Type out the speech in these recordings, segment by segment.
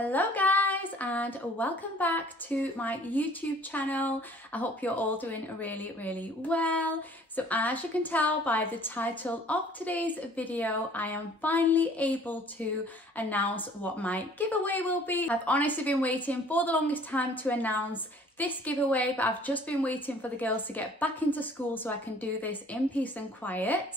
Hello guys and welcome back to my YouTube channel. I hope you're all doing really really well. So as you can tell by the title of today's video, I am finally able to announce what my giveaway will be. I've honestly been waiting for the longest time to announce this giveaway, but I've just been waiting for the girls to get back into school so I can do this in peace and quiet.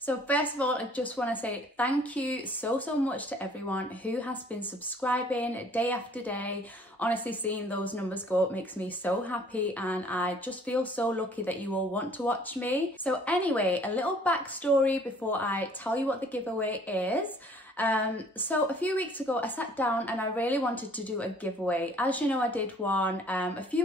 So first of all, I just want to say thank you so, so much to everyone who has been subscribing day after day. Honestly, seeing those numbers go up makes me so happy and I just feel so lucky that you all want to watch me. So anyway, a little backstory before I tell you what the giveaway is. Um, so a few weeks ago, I sat down and I really wanted to do a giveaway. As you know, I did one um, a few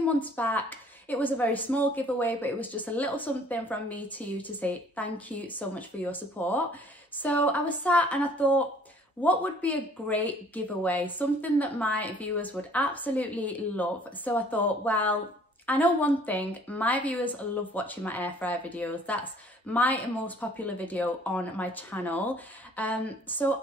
months back. It was a very small giveaway, but it was just a little something from me to you to say thank you so much for your support. So I was sat and I thought, what would be a great giveaway? Something that my viewers would absolutely love. So I thought, well, I know one thing, my viewers love watching my air fryer videos. That's my most popular video on my channel. Um, so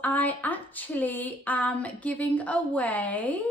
I actually am giving away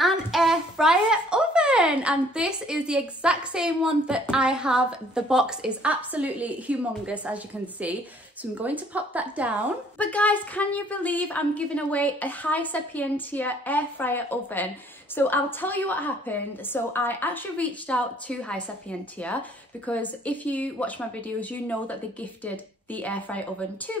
an air fryer oven and this is the exact same one that I have. The box is absolutely humongous as you can see. So I'm going to pop that down. But guys, can you believe I'm giving away a HYSapientia air fryer oven? So I'll tell you what happened. So I actually reached out to HYSapientia because if you watch my videos, you know that they gifted the air fry oven to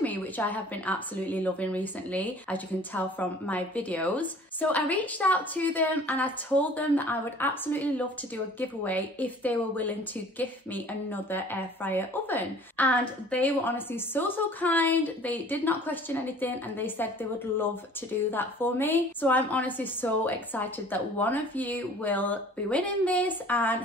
me, which I have been absolutely loving recently, as you can tell from my videos. So I reached out to them and I told them that I would absolutely love to do a giveaway if they were willing to gift me another air fryer oven. And they were honestly so, so kind. They did not question anything and they said they would love to do that for me. So I'm honestly so excited that one of you will be winning this and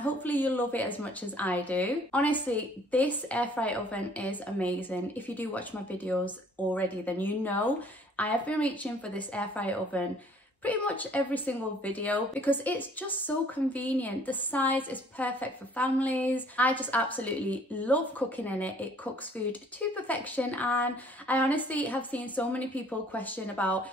hopefully you'll love it as much as I do. Honestly, this air fryer oven is amazing if you do watch my videos already, then you know I have been reaching for this air fryer oven pretty much every single video because it's just so convenient. The size is perfect for families. I just absolutely love cooking in it. It cooks food to perfection and I honestly have seen so many people question about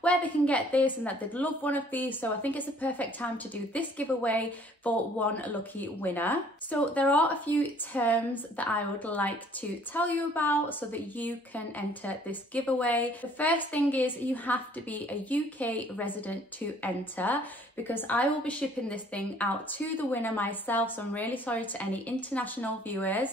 where they can get this and that they'd love one of these. So I think it's a perfect time to do this giveaway for one lucky winner. So there are a few terms that I would like to tell you about so that you can enter this giveaway. The first thing is you have to be a UK resident to enter because I will be shipping this thing out to the winner myself. So I'm really sorry to any international viewers.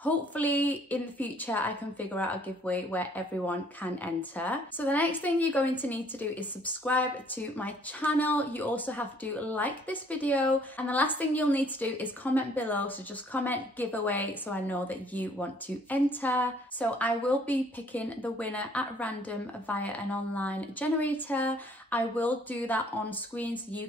Hopefully in the future, I can figure out a giveaway where everyone can enter. So the next thing you're going to need to do is subscribe to my channel. You also have to like this video. And the last thing you'll need to do is comment below. So just comment giveaway so I know that you want to enter. So I will be picking the winner at random via an online generator. I will do that on screen so you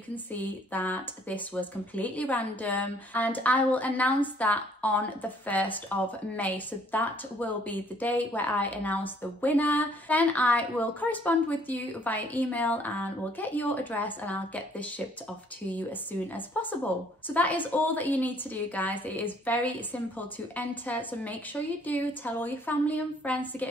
can see that this was completely random and I will announce that on the 1st of May. So that will be the date where I announce the winner. Then I will correspond with you via email and we'll get your address and I'll get this shipped off to you as soon as possible. So that is all that you need to do guys. It is very simple to enter. So make sure you do tell all your family and friends to get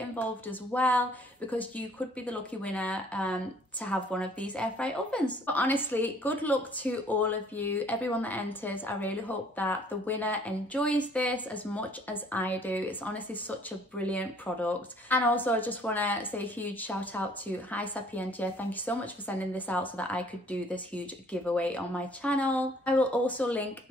involved as well because you could be the lucky winner um, to have one of these air fry ovens. But honestly, good luck to all of you, everyone that enters. I really hope that the winner enjoys this as much as I do. It's honestly such a brilliant product. And also I just want to say a huge shout out to HYSapientia. Thank you so much for sending this out so that I could do this huge giveaway on my channel. I will also link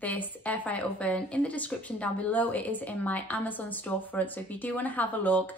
this air fry oven in the description down below. It is in my Amazon storefront. So if you do want to have a look,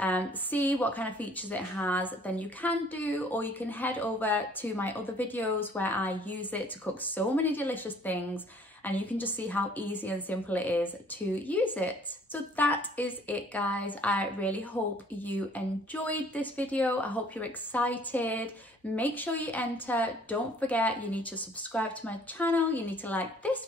um, see what kind of features it has, then you can do, or you can head over to my other videos where I use it to cook so many delicious things and you can just see how easy and simple it is to use it. So that is it guys. I really hope you enjoyed this video. I hope you're excited. Make sure you enter. Don't forget you need to subscribe to my channel. You need to like this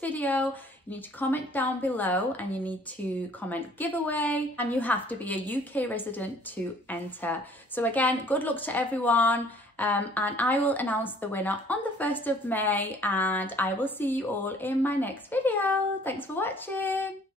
video you need to comment down below and you need to comment giveaway and you have to be a UK resident to enter. So again, good luck to everyone um, and I will announce the winner on the 1st of May and I will see you all in my next video. Thanks for watching.